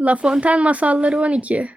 La Fontaine Masalları 12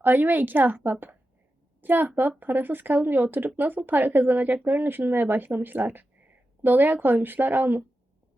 Ayı ve iki ahbap. İki ahbap parasız kalınca oturup nasıl para kazanacaklarını düşünmeye başlamışlar. Doluya koymuşlar alma.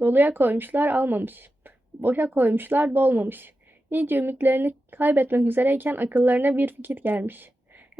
Doluya koymuşlar almamış. Boşa koymuşlar dolmamış. İyice ümitlerini kaybetmek üzereyken akıllarına bir fikir gelmiş.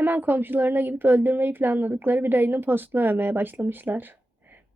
Hemen komşularına gidip öldürmeyi planladıkları bir ayının postunu övmeye başlamışlar.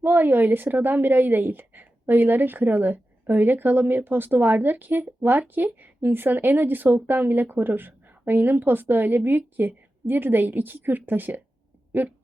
Bu ayı öyle sıradan bir ayı değil. Ayıların kralı. Öyle kalın bir postu vardır ki, var ki insanı en acı soğuktan bile korur. Ayının postu öyle büyük ki bir değil iki kürk taşı.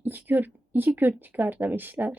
İki kürk, iki kürk çıkar demişler.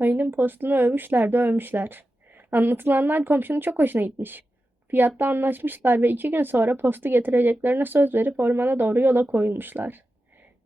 Ayının postunu övmüşler de övmüşler. Anlatılanlar komşunun çok hoşuna gitmiş. Fiyatta anlaşmışlar ve iki gün sonra postu getireceklerine söz verip ormana doğru yola koyulmuşlar.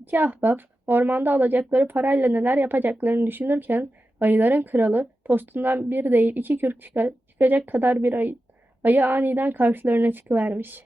İki ahbap ormanda alacakları parayla neler yapacaklarını düşünürken ayıların kralı postundan bir değil iki kürk çıka- çıkacak kadar bir ayı, ayı aniden karşılarına çıkıvermiş.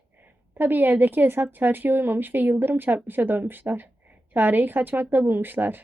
Tabii evdeki hesap çarşıya uymamış ve yıldırım çarpmışa dönmüşler. Çareyi kaçmakta bulmuşlar.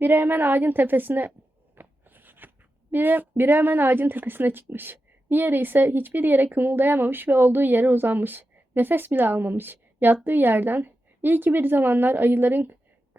Biri hemen ağacın tepesine biri, biri hemen ağacın tepesine çıkmış. Diğeri ise hiçbir yere kımıldayamamış ve olduğu yere uzanmış. Nefes bile almamış. Yattığı yerden iyi ki bir zamanlar ayıların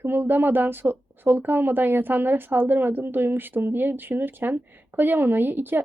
kımıldamadan so- soluk almadan yatanlara saldırmadığını duymuştum diye düşünürken kocaman ayı iki,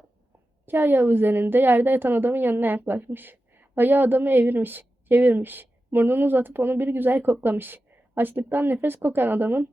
iki ayağı üzerinde yerde yatan adamın yanına yaklaşmış. Ayı adamı evirmiş, çevirmiş. Burnunu uzatıp onu bir güzel koklamış. Açlıktan nefes kokan adamın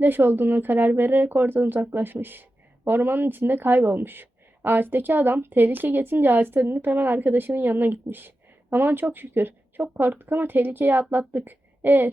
leş olduğuna karar vererek oradan uzaklaşmış. Ormanın içinde kaybolmuş. Ağaçtaki adam tehlike geçince ağaçtan inip hemen arkadaşının yanına gitmiş. Aman çok şükür. Çok korktuk ama tehlikeyi atlattık. E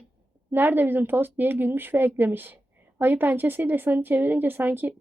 nerede bizim post diye gülmüş ve eklemiş. Ayı pençesiyle seni çevirince sanki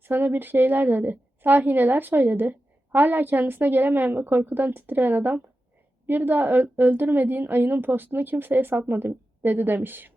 sana bir şeyler dedi. Sahi neler söyledi. Hala kendisine gelemeyen ve korkudan titreyen adam bir daha öldürmediğin ayının postunu kimseye satmadım dedi demiş.